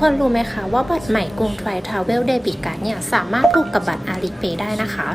คนรู้ไหมคะว่าบัตรใหม่กรุงไทยทราเวลเดบิตการ์ดเนี่ยสามารถผูกกับบัตรอาลีเปได้นะคะ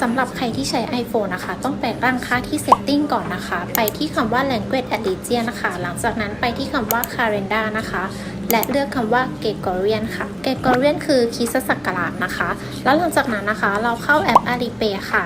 สำหรับใครที่ใช้ iPhone นะคะ ต้องไปตั้งค่าที่ Setting ก่อนนะคะ ไปที่คำว่า Language a l l e g i a n นะคะ หลังจากนั้นไปที่คำว่า Calendar นะคะ และเลือกคำว่า Gregorian ค่ะ Gregorian คือคริสตศักราชนะคะ แล้วหลังจากนั้นนะคะเราเข้าแอป Alipay ค่ะ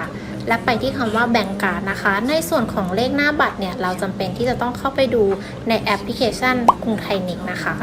และไปที่คำว่าแบ่งการนะคะ ในส่วนของเลขหน้าบัตรเนี่ย เราจำเป็นที่จะต้องเข้าไปดูในแอปพลิเคชันกรุงไทยนิกนะคะ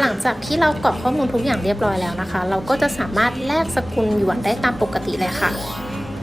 หลังจากที่เรากรอกข้อมูลทุกอย่างเรียบร้อยแล้วนะคะ เราก็จะสามารถแลกสกุลหยวนได้ตามปกติเลยค่ะ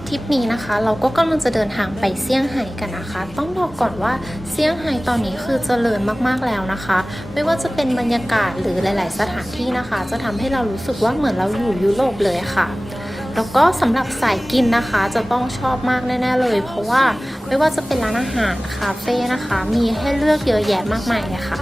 ทริปนี้นะคะ เราก็กำลังจะเดินทางไปเซี่ยงไฮ้กันนะคะ ต้องบอกก่อนว่าเซี่ยงไฮ้ตอนนี้คือเจริญมากๆแล้วนะคะ ไม่ว่าจะเป็นบรรยากาศหรือหลาย ๆ สถานที่นะคะ จะทำให้เรารู้สึกว่าเหมือนเราอยู่ยุโรปเลยค่ะแล้วก็สำหรับสายกินนะคะจะต้องชอบมากแน่ๆเลย เพราะว่าไม่ว่าจะเป็นร้านอาหารคาเฟ่นะคะ มีให้เลือกเยอะแยะมากมายเลยค่ะ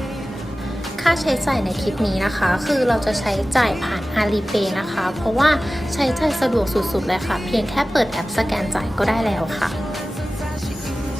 ค่าใช้จ่ายในทริปนี้นะคะ คือเราจะใช้จ่ายผ่าน Alipay นะคะ เพราะว่าใช้จ่ายสะดวกสุดๆเลยค่ะ เพียงแค่เปิดแอปสแกนจ่ายก็ได้แล้วค่ะ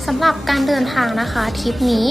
สำหรับการเดินทางนะคะทริปนี้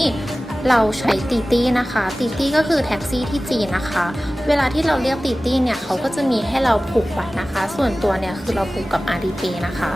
เราใช้ตีตี้นะคะ ตีตี้ก็คือแท็กซี่ที่จีนนะคะ เวลาที่เราเรียกตีตี้เนี่ยเขาก็จะมีให้เราผูกบัตรนะคะ ส่วนตัวเนี่ยคือเราผูกกับ Alipay นะคะ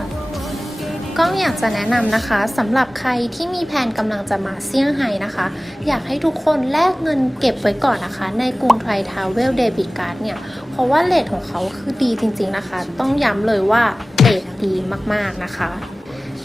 ก็อยากจะแนะนำนะคะสำหรับใครที่มีแผนกำลังจะมาเซี่ยงไฮ้นะคะ อยากให้ทุกคนแลกเงินเก็บไว้ก่อนนะคะ ในกรุงไทยทาวเวลเดบิตการ์ดเนี่ย เพราะว่าเลทของเขาคือดีจริง ๆนะคะ ต้องย้ำเลยว่าเลทดีมากๆนะคะ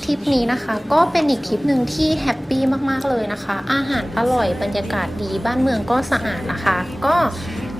ทริปนี้นะคะก็เป็นอีกทริปหนึ่งที่แฮปปี้มากๆเลยนะคะ อาหารอร่อยบรรยากาศดีบ้านเมืองก็สะอาดนะคะ ก็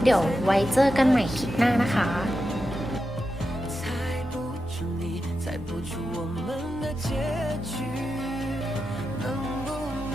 เดี๋ยวไว้เจอกันใหม่คลิปหน้านะคะ 写不出我们的